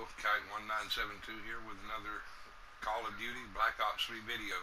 Hello, Kite1972 here with another Call of Duty Black Ops 3 video.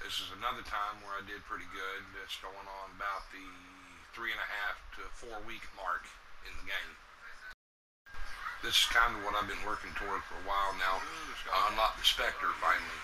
This is another time where I did pretty good. That's going on about the three and a half to four week mark in the game. This is kind of what I've been working toward for a while now. Uh, I unlocked the Spectre finally.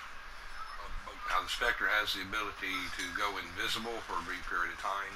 Now the Spectre has the ability to go invisible for a brief period of time,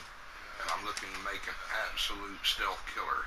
and I'm looking to make an absolute stealth killer.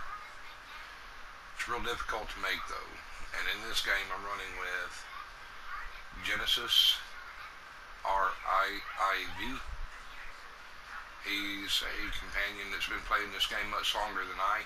It's real difficult to make though, and in this game I'm running with Genesis R-I-I-V. He's a companion that's been playing this game much longer than I.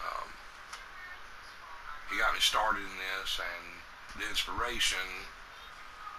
Um, he got me started in this, and the inspiration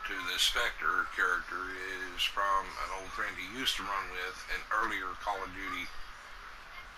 to this Spectre character is from an old friend he used to run with in earlier Call of Duty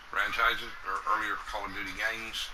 franchises, or earlier Call of Duty games.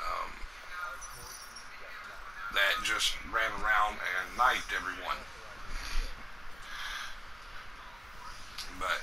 Um, that just ran around and knifed everyone. But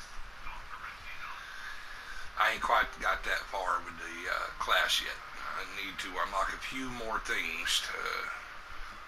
I ain't quite got that far with the uh, class yet. I need to unlock a few more things to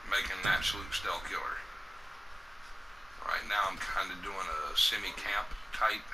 make an absolute stealth killer. Right now I'm kind of doing a semi-camp type.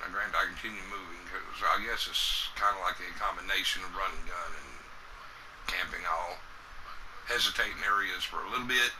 Now granted I continue moving I guess it's kind of like a combination of running gun and camping. I'll hesitate in areas for a little bit,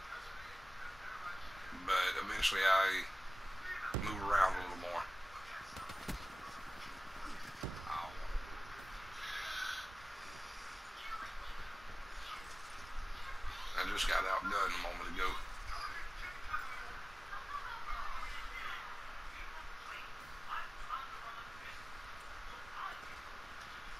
but eventually I move around a little more. I just got outgunned a moment ago.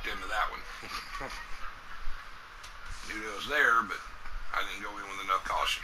Walked into that one. Knew it was there, but I didn't go in with enough caution.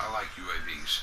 I like UAVs.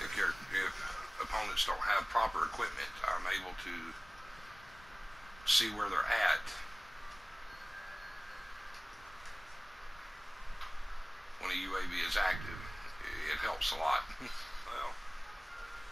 If, you're, if opponents don't have proper equipment, I'm able to see where they're at when a UAV is active. It helps a lot. well,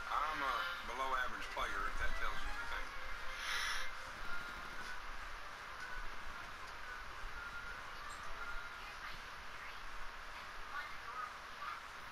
I'm a below average player if that tells you anything.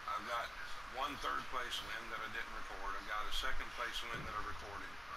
I've got one third place win that I didn't record. I've got a second place win that I recorded.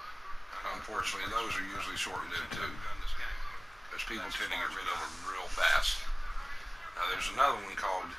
Unfortunately, those are usually short-lived too. Because people tend to get rid of them real fast. Now there's another one called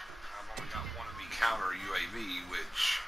the counter UAV, which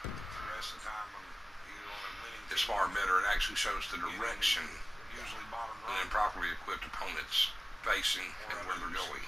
is far better. It actually shows the direction an improperly equipped opponent's facing and where they're going.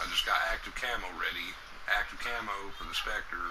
I just got active camo ready. Active camo for the Spectre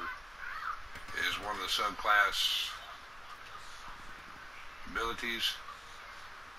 is one of the subclass abilities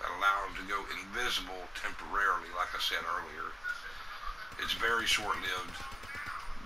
that allow him to go invisible temporarily, like I said earlier. It's very short-lived,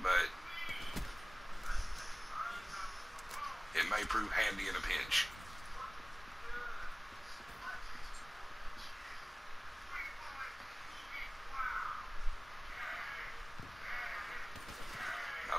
but it may prove handy in a pinch.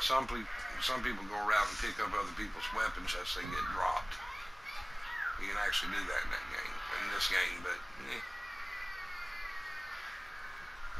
Some people, some people go around and pick up other people's weapons as they get dropped. You can actually do that in that game, in this game, but eh.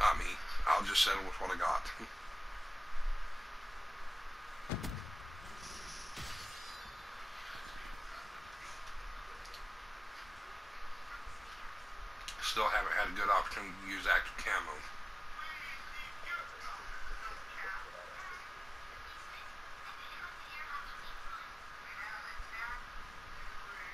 not me. I'll just settle with what I got. Still haven't had a good opportunity to use active camo.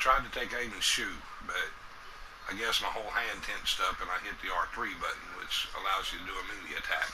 Tried to take aim and shoot, but I guess my whole hand tensed up and I hit the R3 button, which allows you to do a melee attack.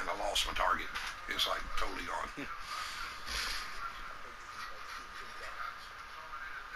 And I lost my target. It's like totally gone.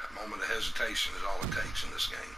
that moment of hesitation is all it takes in this game.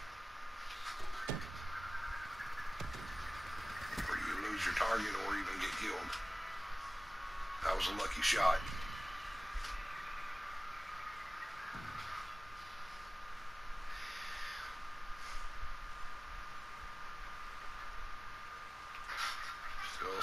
Where you lose your target or even get killed. That was a lucky shot.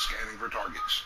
Scanning for targets.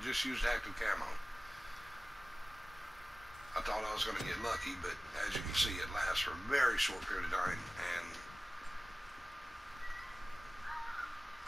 Uh, just used active camo. I thought I was going to get lucky, but as you can see, it lasts for a very short period of time, and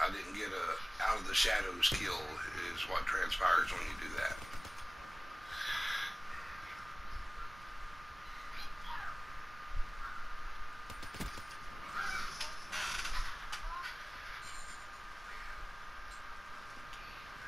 I didn't get a out of the shadows kill is what transpires when you do that.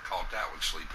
Caught that one sleeping.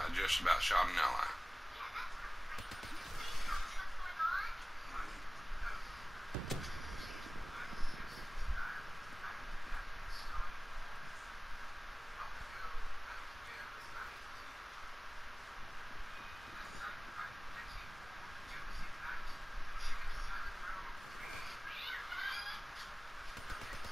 I about shot an.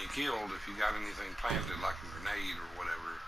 You killed, if you got anything planted like a grenade or whatever,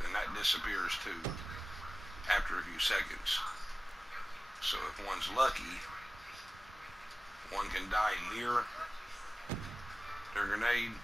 then that disappears too after a few seconds. So if one's lucky, one can die near their grenade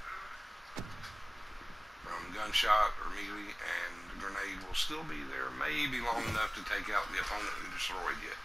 from gunshot or melee, and the grenade will still be there, maybe long enough to take out the opponent who destroyed you.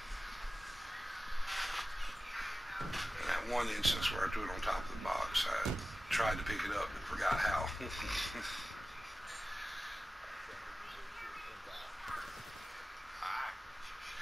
In that one instance where I threw it on top of the box, I tried to pick it up but forgot how.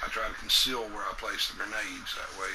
I try to conceal where I place the grenades. That way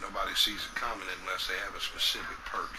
nobody sees it coming unless they have a specific perk.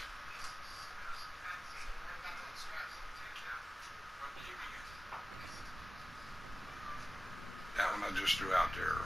That one I just threw out there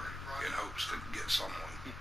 in hopes to get someone.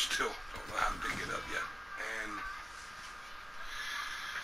Still don't know how to pick it up yet. And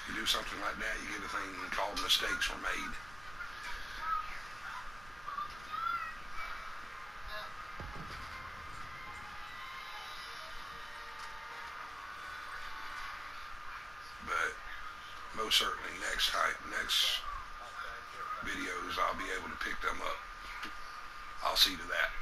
you do something like that, you get a thing called mistakes were made. But most certainly next time, next videos, I'll be able to pick them up. I'll see to that.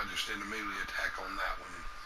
I just did a melee attack on that one.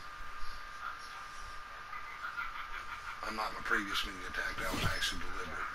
Unlike my previous mini attack, that was actually deliberate.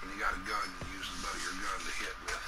When you got a gun, you use the butt of your gun to hit with.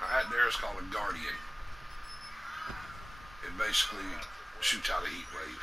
Alright, there is called a Guardian. It basically shoots out a heat wave.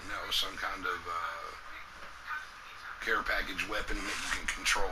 And that was some kind of uh, care package weapon that you can control.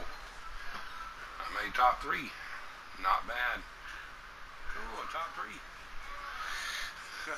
I made top three. Not bad. Cool, top three.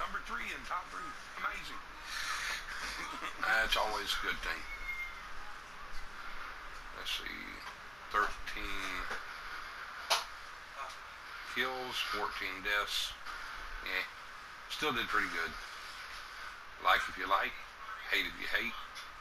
Number three in top three. Amazing. That's always a good thing. Let's see. 13 kills, 14 deaths. Yeah. Still did pretty good. Like if you like, hate if you hate.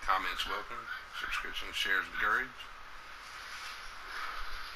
Comments welcome. Subscriptions, shares encouraged.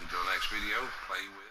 Until next video, play with.